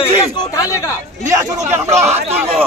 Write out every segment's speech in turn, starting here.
বলছি। নিয়ে চলো কে আমরা হাত তুলবো।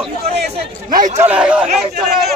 नहीं चलेगा नहीं चलेगा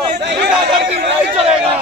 नहीं चलेगा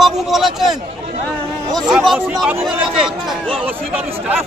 বাবু বলেছেন। ওসি বাবু বাবু স্টাফ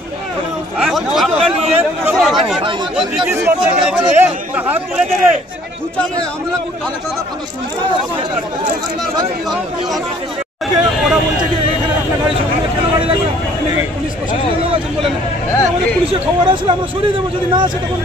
আমরা বলছে যে এখানে আপনার গাড়ি সঙ্গে কেন গাড়ি লাগবে পুলিশ প্রশাসনের লোক আছেন? বলে আমাদের পুলিশের খবর আসলে আমরা সরিয়ে দেবো। যদি না আসে তখন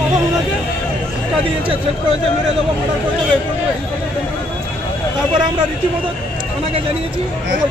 তখন ওনাকে ধাক্কা দিয়েছে থ্রেট করেছে মেরে দেবো মার্ডার করে দেবো এই করব তারপরে আমরা রীতিমতো থানাকে জানিয়েছি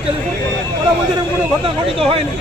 টেলিফোন। ওরা বলছে কোনো ঘটনা ঘটিত হয়নি।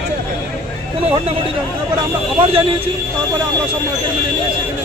কোনো ঘটনা ঘটিত হয়নি। তারপরে আমরা আবার জানিয়েছি তারপরে আমরা সব মার্কেট মিলে নিয়ে সেখানে।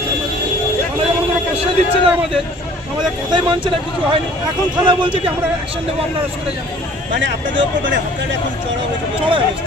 থানা যেমন কোনো প্রশ্রয় দিচ্ছে না আমাদের আমাদের কথাই মানছে না কিছু হয়নি। এখন থানা বলছে কি আমরা অ্যাকশন নেব আপনারা সরে যান মানে আপনাদের উপর মানে হকার এখন চড়া হয়েছে চড়া হয়েছে।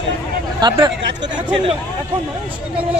আপনার কাজ করতে এখন না এখন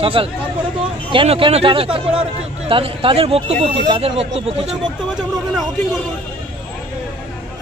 সকাল। তারপরে তো কেন, কেন তারা- তাদের- বক্তব্য কি? তাদের বক্তব্য কি বক্তব্য আছে আমরা ওখানে হকিং করব।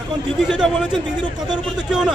এখন দিদি যেটা বলেছেন দিদির কথার উপর তো কেউ না।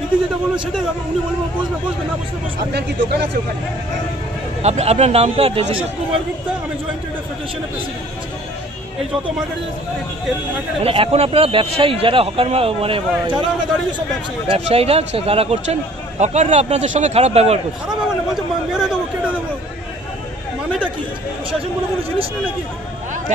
দিদি যেটা বলবে সেটাই হবে উনি বলবেন বসবে বসবে না বসবে বসবে। আপনার কি দোকান আছে ওখানে? আপনি- আপনার নামটা কুমার গুপ্তা আমি জয়েন্ট ফেডারেশনের প্রেসিডেন্ট এই যত মার্কেটে মার্কেটে মানে এখন আপনারা ব্যবসায়ী যারা হকার মানে যারা আমরা দাঁড়িয়ে সব ব্যবসায়ী ব্যবসায়ীরা যারা করছেন হকাররা আপনাদের সঙ্গে খারাপ ব্যবহার করছে। খারাপ ব্যবহার বলছে মেরে দেবো কেটে দেবো। মানেটা কি প্রশাসন বলে কোনো জিনিস নেই নাকি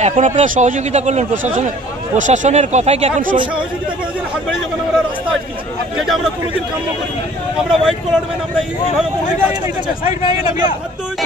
এখন আপনারা সহযোগিতা করলেন প্রশাসনের প্রশাসনের কথাই কি এখন সহযোগিতা করেছেন হাত বাড়ি যখন আমরা রাস্তা আটকেছি যেটা আমরা কোনোদিন কাম্য করি আমরা হোয়াইট কলার ম্যান আমরা এইভাবে কোনোদিন কাজ করতে চাই আমরা বাধ্য হয়েছি।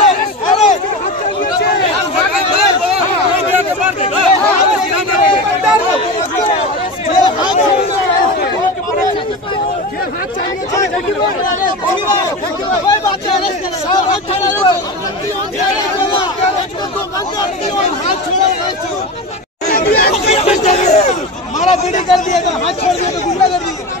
मारा पीढ़ी कर दिएगा हाथ छोड़ दिया तो गुंडा कर दिएगा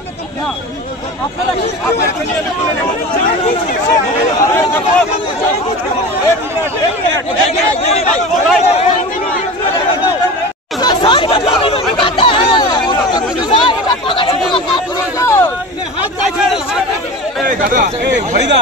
দাদা এই হরিদা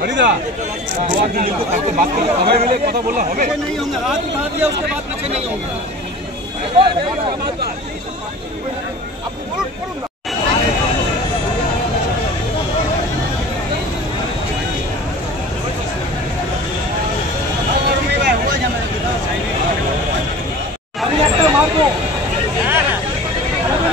হরিদা দোয়া কি কিন্তু থাকতে বাদ করে সবাই মিলে কথা বললে হবে? আমি একটা মারবো